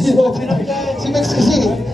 Sì, sì, sì,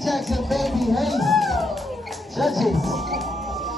and Baby Hayes judges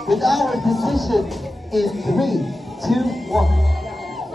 with our decision in three, two, one.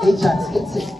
Ajax gets it.